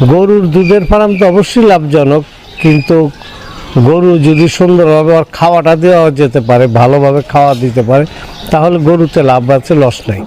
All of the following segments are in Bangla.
গরুর দুধের ফার্ম তো অবশ্যই লাভজনক, কিন্তু গরু যদি সুন্দরভাবে আর খাওয়াটা দেওয়া যেতে পারে, ভালোভাবে খাওয়া দিতে পারে, তাহলে গরুতে লাভ আছে, লস নাই।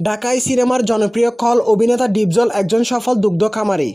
ঢাকায় সিনেমার জনপ্রিয় খল অভিনেতা ডিপজল একজন সফল দুগ্ধ খামারি।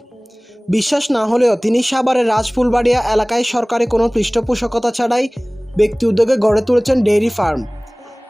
বিশ্বাস না হলেও তিনি সাভারের রাজফুলবাড়িয়া এলাকায় সরকারি কোনো পৃষ্ঠপোষকতা ছাড়াই ব্যক্তি উদ্যোগে গড়ে তুলেছেন ডেয়ারি ফার্ম।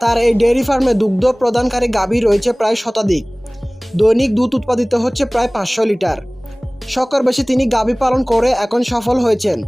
তার এই ডেয়ারি ফার্মে দুগ্ধ প্রদানকারী গাভী রয়েছে প্রায় শতাধিক। দৈনিক দুধ উৎপাদিত হচ্ছে প্রায় পাঁচশো লিটার। শখের বেশি তিনি গাভী পালন করে এখন সফল হয়েছেন।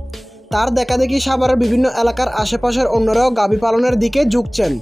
তার দেখাদেখি সাভারের বিভিন্ন এলাকার আশেপাশের অন্যরাও গাভী পালনের দিকে ঝুঁকছেন।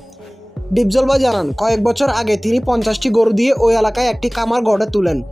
ডিপজল ভাই জানান, কয়েক বছর আগে তিনি পঞ্চাশটি গরু দিয়ে ওই এলাকায় একটি কামার গড়ে তুলেন।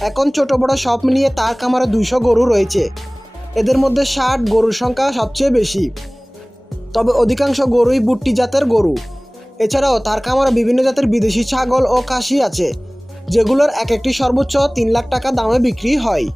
এখন ছোট বড় সব মিলিয়ে তার কামারে দুইশো গরু রয়েছে। এদের মধ্যে ষাট গরুর সংখ্যা সবচেয়ে বেশি। তবে অধিকাংশ গরুই বুট্টি জাতের গরু। এছাড়াও তার খামারে বিভিন্ন জাতের বিদেশি ছাগল ও কাশি আছে। যেগুলোর এক একটি সর্বোচ্চ তিন লাখ টাকা দামে বিক্রি হয়।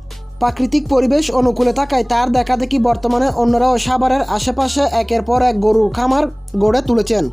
প্রাকৃতিক পরিবেশ অনুকূলে থাকায় তার দেখা দেখি বর্তমানে অন্যরাও সাভারের আশেপাশে একের পর এক গরুর খামার গড়ে তুলেছেন।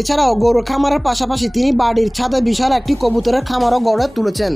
এছাড়াও গরুর খামারের পাশাপাশি তিনি বাড়ির ছাদে বিশাল একটি কবুতরের খামারও গড়ে তুলেছেন,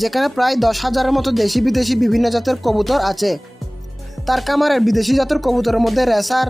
যেখানে প্রায় দশ হাজারের মতো দেশি বিদেশি বিভিন্ন জাতের কবুতর আছে। তার খামারের বিদেশি জাতের কবুতরের মধ্যে রেসার,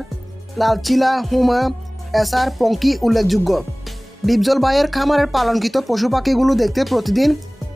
লালচিলা, হুমা, এসার, পঙ্কি উল্লেখযোগ্য। ডিপজল ভাইয়ের খামারের পালনকৃত পশু পাখিগুলো দেখতে প্রতিদিন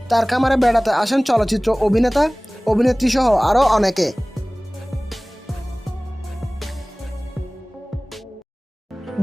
তার খামারে বেড়াতে আসেন চলচ্চিত্র অভিনেতা, অভিনেত্রী সহ আরও অনেকে।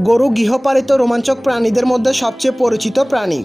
গরু গৃহপালিত রোমাঞ্চক প্রাণীদের মধ্যে সবচেয়ে পরিচিত প্রাণী।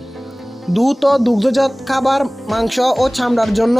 দুধ ও দুগ্ধজাত খাবার, মাংস ও চামড়ার জন্য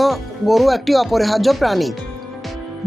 গরু একটি অপরিহার্য প্রাণী।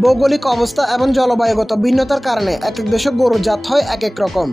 ভৌগোলিক অবস্থা এবং জলবায়ুগত ভিন্নতার কারণে এক এক দেশে গরুর জাত হয় এক এক রকম।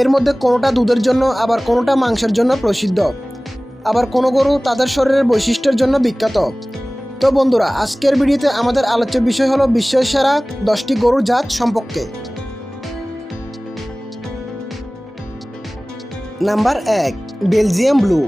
এর মধ্যে কোনোটা দুধের জন্য, আবার কোনোটা মাংসের জন্য প্রসিদ্ধ। আবার কোনো গরু তাদের শরীরের বৈশিষ্ট্যের জন্য বিখ্যাত। তো বন্ধুরা, আজকের ভিডিওতে আমাদের আলোচ্য বিষয় হলো বিশ্বের সেরা দশটি গরুর জাত সম্পর্কে। নাম্বার এক, বেলজিয়াম ব্লু।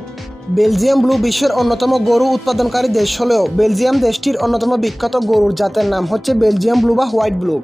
বেলজিয়াম ব্লু বিশ্বের অন্যতম গরু উৎপাদনকারী দেশ হলেও বেলজিয়াম দেশটির অন্যতম বিখ্যাত গরুর জাতের নাম হচ্ছে বেলজিয়াম ব্লু বা হোয়াইট ব্লু।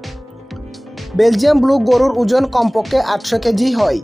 বেলজিয়াম ব্লু গরুর ওজন কমপক্ষে আটশো কেজি হয়।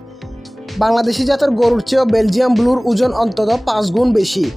বাংলাদেশি জাতের গরুর চেয়েও বেলজিয়াম ব্লুর ওজন অন্তত পাঁচ গুণ বেশি।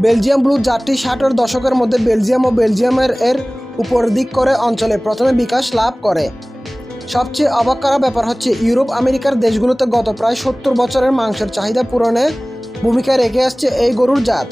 বেলজিয়াম ব্লু জাতটি ষাটের দশকের মধ্যে বেলজিয়াম ও বেলজিয়ামের এর উপর দিক করে অঞ্চলে প্রথমে বিকাশ লাভ করে। সবচেয়ে অবাক করা ব্যাপার হচ্ছে, ইউরোপ আমেরিকার দেশগুলোতে গত প্রায় সত্তর বছরের মাংসের চাহিদা পূরণে ভূমিকা রেখে আসছে এই গরুর জাত।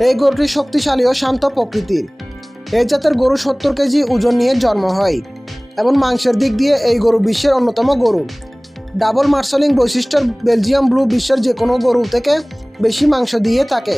এই গরুটি শক্তিশালী ও শান্ত প্রকৃতির। এই জাতের গরু সত্তর কেজি ওজন নিয়ে জন্ম হয়। এবং মাংসের দিক দিয়ে এই গরু বিশ্বের অন্যতম গরু। ডাবল মার্শালিং বৈশিষ্ট্যের বেলজিয়াম ব্লু বিশ্বের যে কোনো গরু থেকে বেশি মাংস দিয়ে থাকে।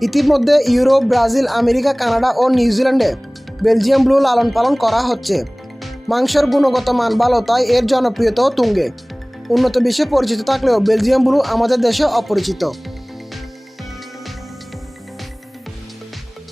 ইতিমধ্যে ইউরোপ, ব্রাজিল, আমেরিকা, কানাডা ও নিউজিল্যান্ডে বেলজিয়াম ব্লু লালন পালন করা হচ্ছে। মাংসের গুণগত মান ভালো, তাই এর জনপ্রিয়তাও তুঙ্গে। উন্নত বিশ্বে পরিচিত থাকলেও বেলজিয়াম ব্লু আমাদের দেশে অপরিচিত।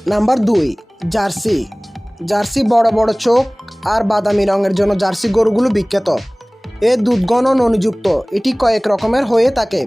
নাম্বার দুই, জার্সি। জার্সি বড় বড় চোখ আর বাদামি রঙের জন্য জার্সি গরুগুলো বিখ্যাত। দুধঘন ও ননিযুক্ত, এটি কয়েক রকমের হয়ে থাকে।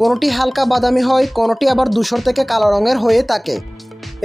কোনোটি হালকা বাদামি হয়, কোনোটি আবার ধূসর থেকে কালো রঙের হয়ে থাকে।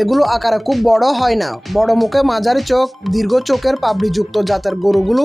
এগুলো আকারে খুব বড় হয় না। বড় মুখে মাঝারি চোখ, দীর্ঘ চোখের পাবড়িযুক্ত জাতের গরুগুলো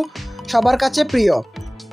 সবার কাছে প্রিয়।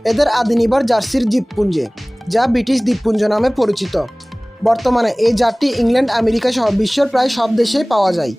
এদের আদি নিবার জার্সির দ্বীপপুঞ্জে, যা ব্রিটিশ দ্বীপপুঞ্জ নামে পরিচিত। বর্তমানে এই জাতটি ইংল্যান্ড, আমেরিকা সহ বিশ্বের প্রায় সব দেশেই পাওয়া যায়।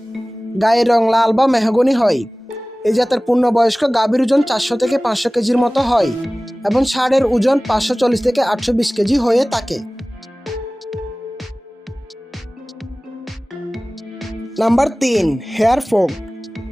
গায়ের রং লাল বা মেহগনি হয়। এই জাতের পূর্ণবয়স্ক গাভীর ওজন চারশো থেকে পাঁচশো কেজির মতো হয় এবং ষাঁড়ের ওজন পাঁচশো চল্লিশ থেকে আটশো বিশ কেজি হয়ে থাকে। নাম্বার তিন হেয়ারফোর্ড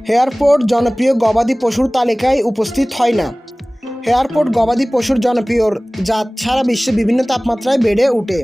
হেয়ারফোর্ড জনপ্রিয় গবাদি পশুর তালিকায় উপস্থিত হয় না। হেয়ারফোর্ড গবাদি পশুর জনপ্রিয় জাত সারা বিশ্বে বিভিন্ন তাপমাত্রায় বেড়ে ওঠে।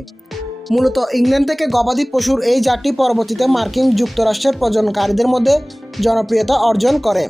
মূলত ইংল্যান্ড থেকে গবাদি পশুর এই জাতটি পরবর্তীতে মার্কিন যুক্তরাষ্ট্রের প্রজননকারীদের মধ্যে জনপ্রিয়তা অর্জন করে।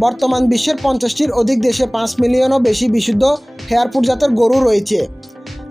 বর্তমান বিশ্বের পঞ্চাশটির অধিক দেশে পাঁচ মিলিয়নও বেশি বিশুদ্ধ হেয়ারফুড জাতের গরু রয়েছে।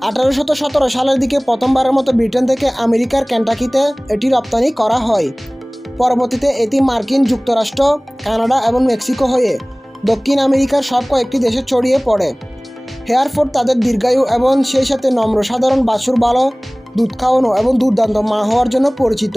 আঠারোশত সতেরো সালের দিকে প্রথমবারের মতো ব্রিটেন থেকে আমেরিকার ক্যান্টাকিতে এটি রপ্তানি করা হয়। পরবর্তীতে এটি মার্কিন, যুক্তরাষ্ট্র, কানাডা এবং মেক্সিকো হয়ে দক্ষিণ আমেরিকার সব কয়েকটি দেশে ছড়িয়ে পড়ে। হেয়ারফোর্ড তাদের দীর্ঘায়ু এবং সেই সাথে নম্র সাধারণ বাছুর ভালো দুধ খাওয়ানো এবং দুর্দান্ত মা হওয়ার জন্য পরিচিত।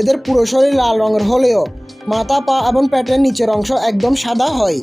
এদের পুরো শরীর লাল রঙের হলেও মাথা, পা এবং পেটের নিচের অংশ একদম সাদা হয়।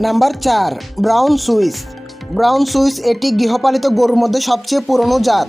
নাম্বার চার, ব্রাউন সুইস। ব্রাউন সুইস এটি গৃহপালিত গরুর মধ্যে সবচেয়ে পুরনো জাত।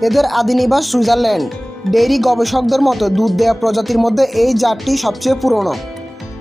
এদের আদি নিবাস সুইজারল্যান্ড। ডেইরি গবেষকদের মতো দুধ দেওয়া প্রজাতির মধ্যে এই জাতটি সবচেয়ে পুরনো।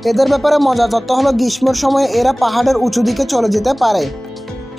এদের ব্যাপারে মজার তথ্য হলো গ্রীষ্মের সময় এরা পাহাড়ের উঁচু দিকে চলে যেতে পারে।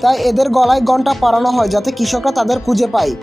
তাই এদের গলায় ঘণ্টা পারানো হয় যাতে কৃষকরা তাদের খুঁজে পায়।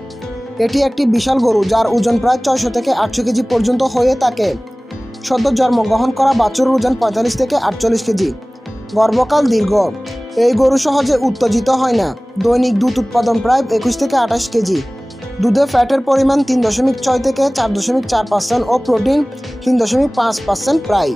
এটি একটি বিশাল গরু, যার ওজন প্রায় ছয়শো থেকে আটশো কেজি পর্যন্ত হয়ে থাকে। সদ্য জন্মগ্রহণ করা বাছুর ওজন পঁয়তাল্লিশ থেকে আটচল্লিশ কেজি। গর্ভকাল দীর্ঘ। এই গরু সহজে উত্তেজিত হয় না। দৈনিক দুধ উৎপাদন প্রায় একুশ থেকে আঠাশ কেজি। দুধে ফ্যাটের পরিমাণ তিন দশমিক ছয় থেকে চার দশমিক চার পার্সেন্ট ও প্রোটিন তিন দশমিক পাঁচ পার্সেন্ট প্রায়।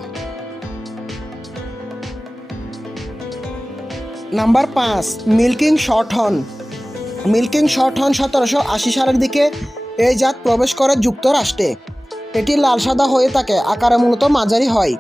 নাম্বার পাঁচ, milking short horn. Milking short horn সতেরোশো আশি সালের দিকে এই জাত প্রবেশ করে যুক্তরাষ্ট্রে। এটি লাল সাদা হয়ে থাকে আকারে মূলত মাঝারি হয়।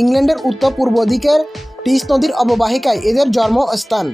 ইংল্যান্ডের উত্তর পূর্ব দিকের টিস নদীর অববাহিকায় এদের জন্মস্থান।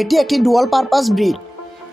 এটি একটি ডুয়াল পারপাস ব্রিড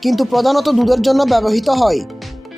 কিন্তু প্রধানত দুধের জন্য ব্যবহৃত হয়।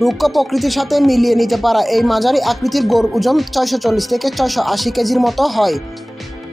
রুক্ষ প্রকৃতির সাথে মিলিয়ে নিতে পারা এই মাঝারি আকৃতির গরুর ওজন ছয়শো চল্লিশ থেকে ছয়শো আশি কেজির মতো হয়।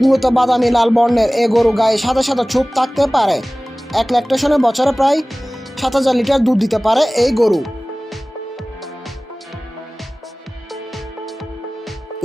মূলত বাদামি, লাল বর্ণের এ গরু গায়ে সাদা সাদা ছোপ থাকতে পারে। এক ল্যাকটেশনে বছরে প্রায় সাত হাজার লিটার দুধ দিতে পারে এই গরু।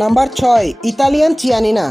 নাম্বার ছয়, ইতালিয়ান চিয়ানিনা।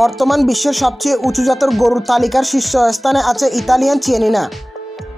বর্তমান বিশ্বের সবচেয়ে উঁচু জাতের গরুর তালিকার শীর্ষস্থানে আছে ইতালিয়ান চিয়ানিনা।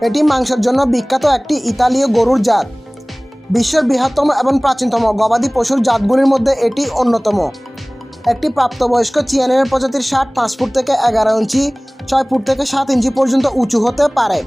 এটি মাংসের জন্য বিখ্যাত একটি ইতালীয় গরুর জাত। বিশ্বের বৃহত্তম এবং প্রাচীনতম গবাদি পশুর জাতগুলির মধ্যে এটি অন্যতম। একটি প্রাপ্তবয়স্ক চিয়ানের প্রজাতির ষাট পাঁচ ফুট থেকে এগারো ইঞ্চি, ছয় ফুট থেকে সাত ইঞ্চি পর্যন্ত উঁচু হতে পারে।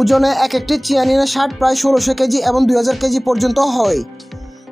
ওজনে এক একটি চিয়ানিনা ষাট প্রায় ষোলোশো কেজি এবং দুই হাজার কেজি পর্যন্ত হয়।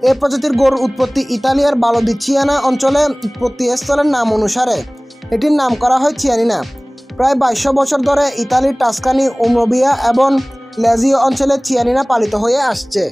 এই প্রজাতির গরুর উৎপত্তি ইতালিয়ার বালোদি চিয়ানা অঞ্চলে উৎপত্তি স্থলের নাম অনুসারে। এটির নাম করা হয় চিয়ানিনা। প্রায় বাইশশো বছর ধরে ইতালির টাস্কানি ওমোবিয়া এবং লেজিও অঞ্চলে চিয়ানিনা পালিত হয়ে আসছে।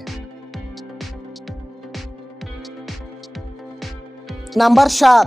নাম্বার সাত,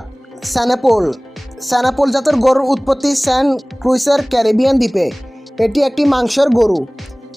স্যানাপোল। স্যানাপোল জাতের গরুর উৎপত্তি স্যান ক্রুইসের ক্যারিবিয়ান দ্বীপে। এটি একটি মাংসের গরু।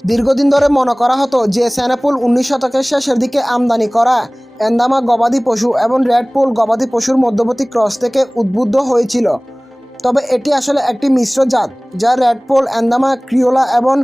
দীর্ঘদিন ধরে মনে করা হতো যে স্যানাপোল উনিশ শতকের শেষের দিকে আমদানি করা এন্দামা গবাদি পশু এবং রেডপোল গবাদি পশুর মধ্যবর্তী ক্রস থেকে উদ্বুদ্ধ হয়েছিল। তবে এটি আসলে একটি মিশ্র জাত, যা রেডপোল এন্দামা, ক্রিওলা এবং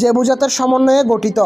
জেবুজাতের সমন্বয়ে গঠিত।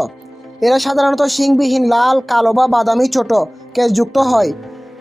এরা সাধারণত শিংবিহীন লাল, কালো বা বাদামি ছোট কেসযুক্ত হয়।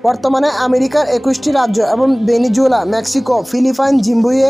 বর্তমানে আমেরিকার একুশটি রাজ্য এবং Venezuela, Mexico, Philippines, Zimbabwe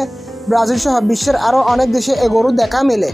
Brazil সহ বিশ্বের আরও অনেক দেশে এ গরু দেখা মেলে।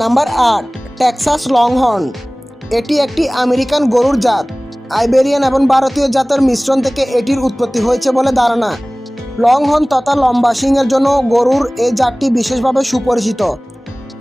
নাম্বার আট, টেক্সাস লংহর্ন। এটি একটি আমেরিকান গরুর জাত। আইবেরিয়ান এবং ভারতীয় জাতের মিশ্রণ থেকে এটির উৎপত্তি হয়েছে বলে ধারণা। লংহর্ন তথা লম্বা শিংয়ের জন্য গরুর এই জাতটি বিশেষভাবে সুপরিচিত।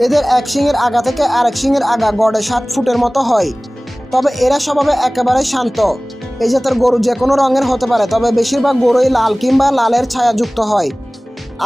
এদের এক শিংয়ের আগা থেকে আরেক শিংয়ের আগা গড়ে সাত ফুটের মতো হয়। তবে এরা স্বভাবে একেবারে শান্ত। এই জাতের গরু যে কোনো রঙের হতে পারে, তবে বেশিরভাগ গরুই লাল কিংবা লালের ছায়াযুক্ত হয়।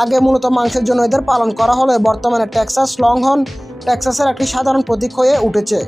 আগে মূলত মাংসের জন্য এদের পালন করা হলে বর্তমানে টেক্সাস লংহর্ন টেক্সাসের একটি সাধারণ প্রতীক হয়ে উঠেছে।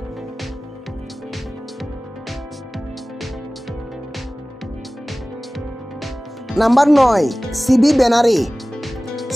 নাম্বার নয়, সিবি বেনারি।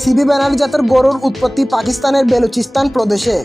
সিবি বেনারি জাতের গরুর উৎপত্তি পাকিস্তানের বেলুচিস্তান প্রদেশে।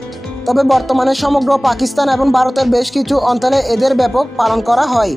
তবে বর্তমানে সমগ্র পাকিস্তান এবং ভারতের বেশ কিছু অঞ্চলে এদের ব্যাপক পালন করা হয়।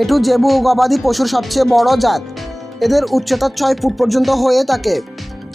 এটু জেবু গবাদি পশুর সবচেয়ে বড় জাত। এদের উচ্চতা ছয় ফুট পর্যন্ত হয়ে থাকে।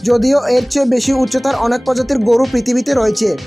যদিও এর চেয়ে বেশি উচ্চতার অনেক প্রজাতির গরু পৃথিবীতে রয়েছে।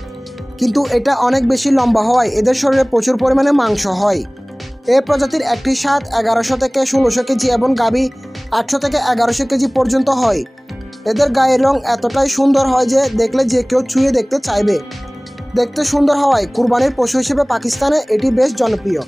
কিন্তু এটা অনেক বেশি লম্বা হওয়ায় এদের শরীরে প্রচুর পরিমাণে মাংস হয়। এ প্রজাতির একটি সাত এগারোশো থেকে ষোলোশো কেজি এবং গাভী আটশো থেকে এগারোশো কেজি পর্যন্ত হয়। এদের গায়ের রং এতটাই সুন্দর হয় যে দেখলে যে কেউ ছুঁয়ে দেখতে চাইবে। দেখতে সুন্দর হওয়ায় কুরবানির পশু হিসেবে পাকিস্তানে এটি বেশ জনপ্রিয়।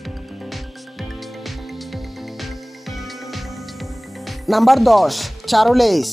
নাম্বার দশ, চারোলেইস।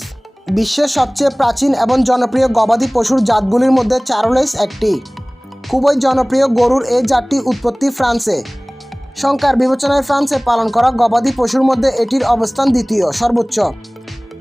বিশ্বের সবচেয়ে প্রাচীন এবং জনপ্রিয় গবাদি পশুর জাতগুলির মধ্যে চারোলেইস একটি। খুবই জনপ্রিয় গরুর এই জাতটি উৎপত্তি ফ্রান্সে। সংখ্যার বিবেচনায় ফ্রান্সে পালন করা গবাদি পশুর মধ্যে এটির অবস্থান দ্বিতীয়, সর্বোচ্চ।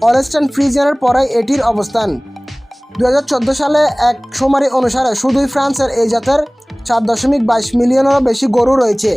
হলস্টাইন ফ্রিজিয়ানের পরে এটির অবস্থান। দু হাজার চোদ্দ সালে এক সুমারি অনুসারে শুধুই ফ্রান্সের এই জাতের চার দশমিক বাইশ মিলিয়নেরও বেশি গরু রয়েছে।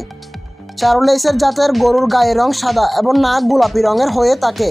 চারোলেইসের জাতের গরুর গায়ের রং সাদা এবং নাক গোলাপি রঙের হয়ে থাকে।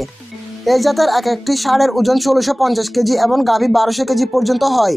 এই জাতের এক একটি ষাঁড়ের ওজন ষোলোশো পঞ্চাশ কেজি এবং গাভী বারোশো কেজি পর্যন্ত হয়।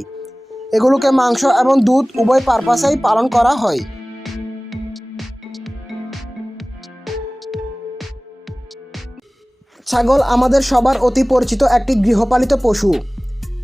এগুলোকে মাংস এবং দুধ উভয় পারপাসেই পালন করা হয়। ছাগল আমাদের সবার অতি পরিচিত একটি গৃহপালিত পশু।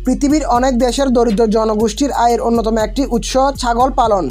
পৃথিবীর অনেক দেশের দরিদ্র জনগোষ্ঠীর আয়ের অন্যতম একটি উৎস ছাগল পালন।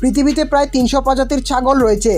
পৃথিবীতে প্রায় তিনশো প্রজাতির ছাগল রয়েছে।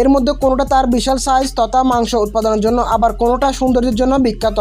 এর মধ্যে কোনোটা তার বিশাল সাইজ তথা মাংস উৎপাদনের জন্য, আবার কোনোটা সৌন্দর্যের জন্য বিখ্যাত।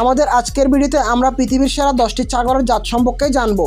আমাদের আজকের ভিডিওতে আমরা পৃথিবীর সেরা দশটি ছাগলের জাত সম্পর্কে জানব।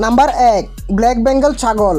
নাম্বার এক, ব্ল্যাক বেঙ্গল ছাগল।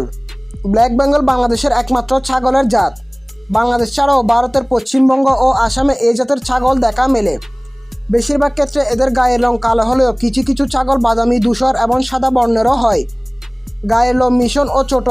ব্ল্যাক বেঙ্গল বাংলাদেশের একমাত্র ছাগলের জাত। বাংলাদেশ ছাড়াও ভারতের পশ্চিমবঙ্গ ও আসামে এই জাতের ছাগল দেখা মেলে। বেশিরভাগ ক্ষেত্রে এদের গায়ের রং কালো হলেও কিছু কিছু ছাগল বাদামি, ধূসর এবং সাদা বর্ণেরও হয়। গায়ের লোম মিশন ও ছোট।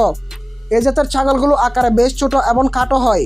এ জাতের ছাগলগুলো আকারে বেশ ছোট এবং খাটো হয়।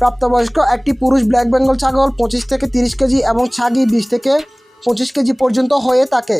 প্রাপ্তবয়স্ক একটি পুরুষ ব্ল্যাক বেঙ্গল ছাগল পঁচিশ থেকে তিরিশ কেজি এবং ছাগি বিশ থেকে পঁচিশ কেজি পর্যন্ত হয়ে থাকে।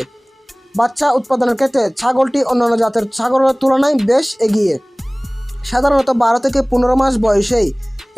বাচ্চা উৎপাদনের ক্ষেত্রে ছাগলটি অন্যান্য জাতের ছাগলের তুলনায় বেশ এগিয়ে। সাধারণত বারো থেকে পনেরো মাস বয়সেই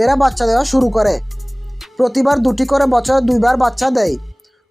এরা বাচ্চা দেওয়া শুরু করে। প্রতিবার দুটি করে বছরে দুইবার বাচ্চা দেয়।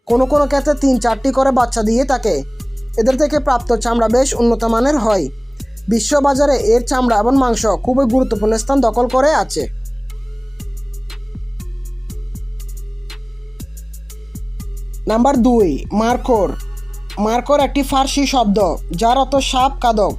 কোনো কোনো ক্ষেত্রে তিন চারটি করে বাচ্চা দিয়ে থাকে। এদের থেকে প্রাপ্ত চামড়া বেশ উন্নত মানের হয়। বিশ্ববাজারে এর চামড়া এবং মাংস খুবই গুরুত্বপূর্ণ স্থান দখল করে আছে। নাম্বার দুই মার্কোর মার্কোর একটি ফার্সি শব্দ, যার অর্থ সাপ কাদক।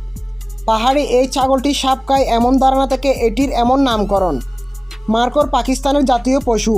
পাহাড়ি এই ছাগলটি সাপ খায় এমন ধারণা থেকে এটির এমন নামকরণ। মার্কোর পাকিস্তানের জাতীয় পশু।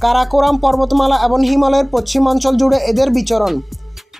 কারাকোরাম পর্বতমালা এবং হিমালয়ের পশ্চিমাঞ্চল জুড়ে এদের বিচরণ।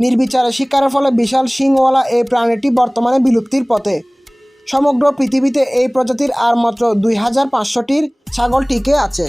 নির্বিচারে শিকারের ফলে বিশাল শিংওয়ালা এই প্রাণীটি বর্তমানে বিলুপ্তির পথে। সমগ্র পৃথিবীতে এই প্রজাতির আর মাত্র দুই হাজার পাঁচশোটির ছাগল টিকে আছে।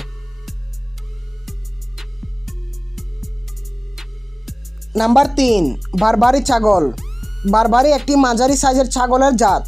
নাম্বার তিন বারবারি ছাগল। বারবারি একটি মাঝারি সাইজের ছাগলের জাত।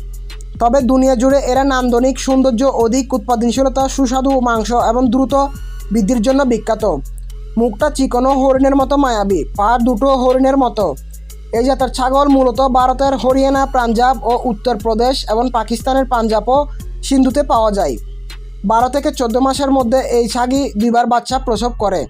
তবে দুনিয়া জুড়ে এরা নান্দনিক, সৌন্দর্য, অধিক উৎপাদনশীলতা, সুস্বাদু মাংস এবং দ্রুত বৃদ্ধির জন্য বিখ্যাত। মুখটা চিকনো হরিণের মতো মায়াবী, পা দুটো হরিণের মতো। এই জাতের ছাগল, মূলত ভারতের হরিয়ানা, পাঞ্জাব ও উত্তরপ্রদেশ এবং পাকিস্তানের পাঞ্জাব ও সিন্ধুতে পাওয়া যায়। বারো থেকে চোদ্দ মাসের মধ্যে এই ছাগি দুইবার বাচ্চা প্রসব করে।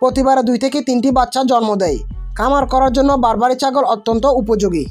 প্রতিবারে দুই থেকে তিনটি বাচ্চা জন্ম দেয়। খামার করার জন্য বারবারি ছাগল অত্যন্ত উপযোগী।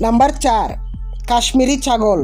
নাম্বার চার, কাশ্মীরি ছাগল।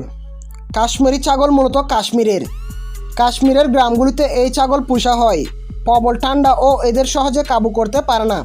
কাশ্মীরি ছাগল মূলত কাশ্মীরের। কাশ্মীরের গ্রামগুলিতে এই ছাগল পোষা হয়। প্রবল ঠান্ডা ও এদের সহজে কাবু করতে পারে না।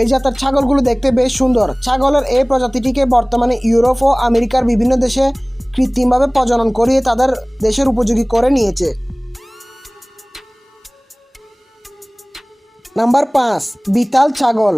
এই জাতের ছাগলগুলো দেখতে বেশ সুন্দর। ছাগলের এই প্রজাতিটিকে বর্তমানে ইউরোপ ও আমেরিকার বিভিন্ন দেশে কৃত্রিমভাবে প্রজনন করিয়ে তাদের দেশের উপযোগী করে নিয়েছে। নাম্বার পাঁচ, বিতাল ছাগল।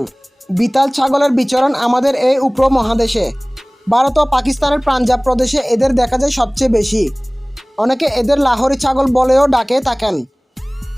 বিতাল ছাগলের বিচরণ আমাদের এই উপমহাদেশে। ভারত ও পাকিস্তানের পাঞ্জাব প্রদেশে এদের দেখা যায় সবচেয়ে বেশি। অনেকে এদের লাহোরি ছাগল বলেও ডাকে থাকেন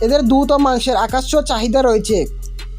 এদের ও মাংসের আকাশ্য চাহিদা রয়েছে।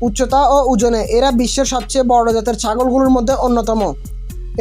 উচ্চতা ও ওজনে এরা বিশ্বের সবচেয়ে বড় জাতের ছাগলগুলোর মধ্যে অন্যতম।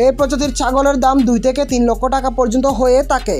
এই প্রজাতির ছাগলের দাম দুই থেকে তিন লক্ষ টাকা পর্যন্ত হয়ে থাকে।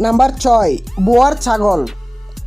নাম্বার ছয়, বোয়ার ছাগল।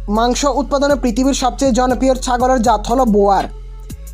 মাংস উৎপাদনে পৃথিবীর সবচেয়ে জনপ্রিয় ছাগলের জাত হলো বোয়ার।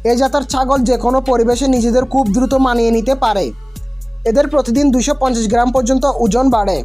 এই জাতের ছাগল যে কোনো পরিবেশে নিজেদের খুব দ্রুত মানিয়ে নিতে পারে। এদের প্রতিদিন দুশো গ্রাম পর্যন্ত ওজন বাড়ে।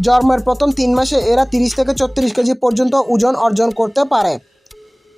জন্মের প্রথম তিন মাসে এরা তিরিশ থেকে চত্রিশ কেজি পর্যন্ত ওজন অর্জন করতে পারে।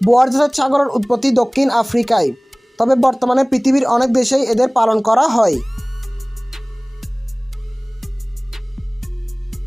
বোয়ার জাতের ছাগলের উৎপত্তি দক্ষিণ আফ্রিকায়। তবে বর্তমানে পৃথিবীর অনেক দেশেই এদের পালন করা হয়।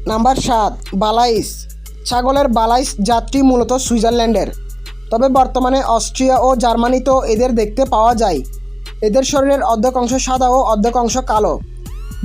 নাম্বার সাত, বালাইস। ছাগলের বালাইস জাতটি মূলত সুইজারল্যান্ডের। তবে বর্তমানে অস্ট্রিয়া ও জার্মানিতেও এদের দেখতে পাওয়া যায়। এদের শরীরের অর্ধেক অংশ সাদা ও অর্ধেক অংশ কালো।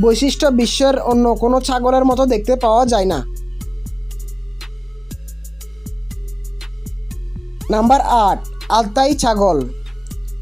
বৈশিষ্ট্য বিশ্বের অন্য কোনো ছাগলের মতো দেখতে পাওয়া যায় না। নাম্বার আট, আলতাই ছাগল।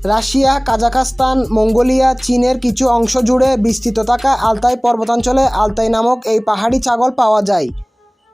রাশিয়া, কাজাখস্তান, মঙ্গোলিয়া, চীনের কিছু অংশ জুড়ে বিস্তৃত থাকা আলতাই পর্বতাঞ্চলে আলতাই নামক এই পাহাড়ি ছাগল পাওয়া যায়।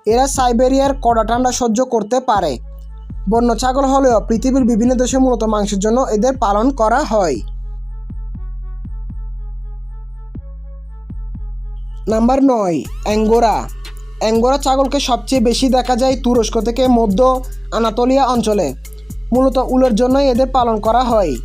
এরা সাইবেরিয়ার কড়া ঠান্ডা সহ্য করতে পারে। বন্য ছাগল হলেও পৃথিবীর বিভিন্ন দেশে মূলত মাংসের জন্য এদের পালন করা হয়। নাম্বার নয়, অ্যাঙ্গোরা। অ্যাঙ্গোরা ছাগলকে সবচেয়ে বেশি দেখা যায় তুরস্ক থেকে মধ্য আনাতোলিয়া অঞ্চলে। মূলত উলের জন্যই এদের পালন করা হয়।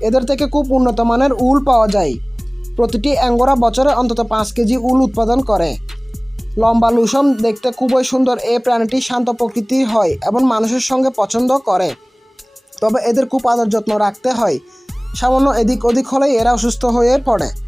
এদের থেকে খুব উন্নত মানের উল পাওয়া যায়। প্রতিটি অ্যাঙ্গোরা বছরে অন্তত পাঁচ কেজি উল উৎপাদন করে। লম্বা লুসম দেখতে খুবই সুন্দর এই প্রাণীটি শান্ত প্রকৃতির হয় এবং মানুষের সঙ্গে পছন্দ করে। তবে এদের খুব আদর যত্ন রাখতে হয়। সামান্য এদিক ওদিক হলেই এরা অসুস্থ হয়ে পড়ে।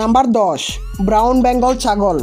নাম্বার দশ, ব্রাউন বেঙ্গল ছাগল।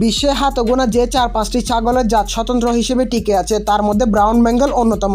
বিশ্বে হাত গোনা যে চার পাঁচটি ছাগলের জাত স্বতন্ত্র হিসেবে টিকে আছে, তার মধ্যে ব্রাউন বেঙ্গল অন্যতম।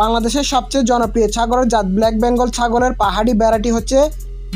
বাংলাদেশের সবচেয়ে জনপ্রিয় ছাগলের জাত ব্ল্যাক বেঙ্গল ছাগলের পাহাড়ি ভ্যারাইটি হচ্ছে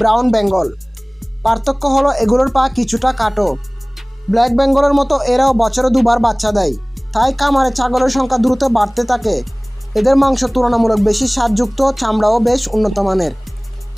ব্রাউন বেঙ্গল। পার্থক্য হলো এগুলোর পা কিছুটা কাটো। ব্ল্যাক বেঙ্গলের মতো এরাও বছরে দুবার বাচ্চা দেয়, তাই কামারে ছাগলের সংখ্যা দ্রুত বাড়তে থাকে। এদের মাংস তুলনামূলক বেশি স্বাদযুক্ত, চামড়াও বেশ উন্নত মানের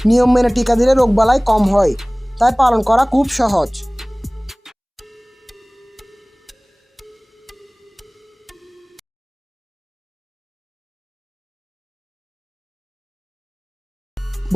নিয়ম মেনে টিকা দিলে রোগবালাই কম হয়। তাই পালন করা খুব সহজ।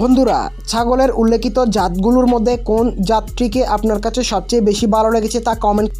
বন্ধুরা, ছাগলের উল্লেখিত জাতগুলোর মধ্যে কোন জাতটিকে আপনার কাছে সবচেয়ে বেশি ভালো লেগেছে তা কমেন্ট